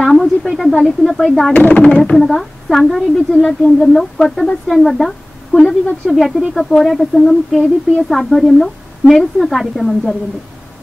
రామోజీపేట దళితులపై దాడులకు నిరసనగా సంగారెడ్డి జిల్లా కేంద్రంలో కొత్త బస్టాండ్ వద్ద కుల వివక్ష వ్యతిరేక పోరాట సంఘం కేవీపీఎస్ ఆధ్వర్యంలో నిరసన కార్యక్రమం జరిగింది.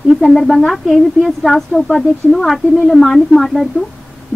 ఈ సందర్భంగా కేవీపీఎస్ రాష్ట్ర ఉపాధ్యక్షులు అతిమేల మాణిక్ మాట్లాడుతూ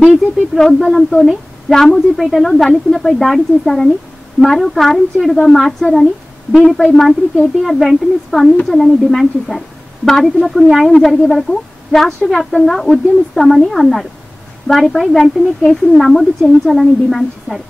బీజేపీ ప్రోద్బలంతోనే రామోజీపేటలో దళితులపై దాడి చేశారని మరో కారం చేడుగా మార్చారని దీనిపై మంత్రి కేటీఆర్ వెంటనే స్పందించాలని డిమాండ్ చేశారు. బాధితులకు న్యాయం జరిగే వరకు రాష్ట్ర వ్యాప్తంగా ఉద్యమిస్తామని అన్నారు. వారిపై వెంటనే కేసులు నమోదు చేయించాలని డిమాండ్ చేశారు.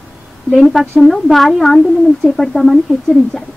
లేని పక్షంలో భారీ ఆందోళనలు చేపడతామని హెచ్చరించారు.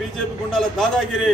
బీజేపీ గుండాల దాదాగిరి.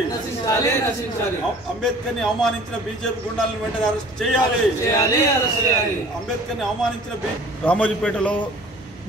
అంబేద్కర్ని అవమానించిన బీజేపీ గుండాలను వెంటనే అరెస్ట్ చేయాలి. చేయాలి అరెస్ట్ చేయాలి. అంబేద్కర్ని అవమానించిన రామోజీపేటలో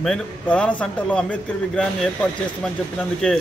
మెయిన్ ప్రధాన సెంటర్లో అంబేద్కర్ విగ్రహాన్ని ఏర్పాటు చేస్తామని చెప్పినందుకే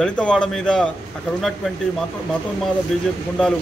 దళితవాడ మీద అక్కడ ఉన్నటువంటి మత మతోన్మాద బీజేపీ గుండాలు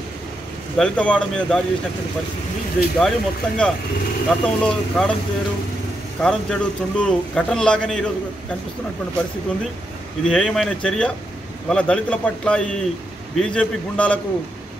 దళితవాడ మీద దాడి చేసినటువంటి పరిస్థితి ఈ దాడి మొత్తంగా గతంలో కాడం చేరు కారం చెడు చుండూరు ఘటనలాగానే ఈరోజు కనిపిస్తున్నటువంటి పరిస్థితి ఉంది. ఇది హేయమైన చర్య. వాళ్ళ దళితుల పట్ల ఈ బీజేపీ గుండాలకు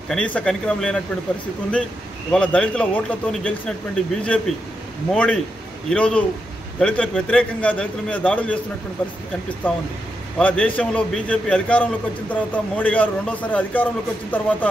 కనీస కనికరం లేనటువంటి పరిస్థితి ఉంది. ఇవాళ దళితుల ఓట్లతోని గెలిచినటువంటి బీజేపీ మోడీ ఈరోజు దళితులకు వ్యతిరేకంగా దళితుల మీద దాడులు చేస్తున్నటువంటి పరిస్థితి కనిపిస్తూ ఉంది. వాళ్ళ దేశంలో బీజేపీ అధికారంలోకి వచ్చిన తర్వాత మోడీ గారు రెండోసారి అధికారంలోకి వచ్చిన తర్వాత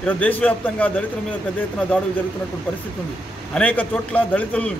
ఈరోజు దేశవ్యాప్తంగా దళితుల మీద పెద్ద ఎత్తున దాడులు జరుగుతున్నటువంటి పరిస్థితి ఉంది. అనేక చోట్ల దళితులు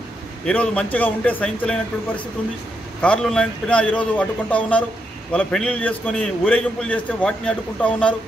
ఈరోజు మంచిగా ఉంటే సహించలేనటువంటి పరిస్థితి ఉంది. కార్లు నడిపినా ఈరోజు అడ్డుకుంటా ఉన్నారు. వాళ్ళ పెళ్ళిళ్ళు చేసుకొని ఊరేగింపులు చేస్తే వాటిని అడ్డుకుంటా ఉన్నారు.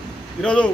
ఈరోజు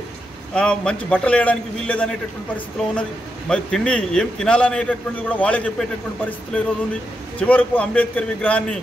మంచి బట్టలు వేయడానికి వీల్లేదనేటటువంటి పరిస్థితిలో ఉన్నది. మరి తిండి ఏం తినాలనేటటువంటిది కూడా వాళ్ళే చెప్పేటటువంటి పరిస్థితిలో ఈరోజు ఉంది. చివరకు అంబేద్కర్ విగ్రహాన్ని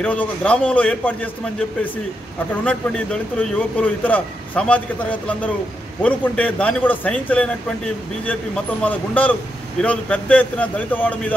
ఈరోజు ఒక గ్రామంలో ఏర్పాటు చేస్తామని చెప్పేసి అక్కడ ఉన్నటువంటి దళితులు యువకులు ఇతర సామాజిక తరగతులందరూ కోరుకుంటే దాన్ని కూడా సహించలేనటువంటి బీజేపీ మతోన్మాద గుండాలు ఈరోజు పెద్ద ఎత్తున దళితవాడు మీద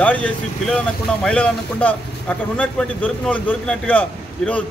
దాడి చేసి పిల్లలు అనకుండా మహిళలు అనకుండా అక్కడ ఉన్నటువంటి దొరికిన వాళ్ళు దొరికినట్టుగా ఈరోజు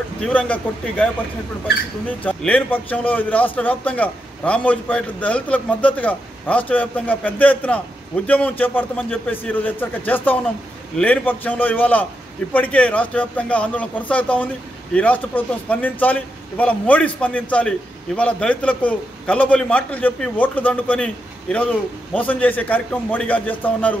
తీవ్రంగా కొట్టి గాయపరిచినటువంటి పరిస్థితి ఉంది. లేని పక్షంలో ఇది రాష్ట్ర వ్యాప్తంగా రామోజీపేట దళితులకు మద్దతుగా రాష్ట్ర వ్యాప్తంగా పెద్ద ఎత్తున ఉద్యమం చేపడతామని చెప్పేసి ఈరోజు హెచ్చరిక చేస్తా ఉన్నాం. లేని పక్షంలో ఇవాళ ఇప్పటికే రాష్ట్ర వ్యాప్తంగా ఆందోళన కొనసాగుతూ ఉంది. ఈ రాష్ట్ర ప్రభుత్వం స్పందించాలి ఇవాళ మోడీ స్పందించాలి ఇవాళ దళితులకు కళ్ళబొలి మాటలు చెప్పి ఓట్లు దండుకొని ఈరోజు మోసం చేసే కార్యక్రమం మోడీ గారు చేస్తూ ఉన్నారు.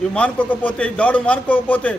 ఇవి మానుకోకపోతే ఈ దాడు మానుకోకపోతే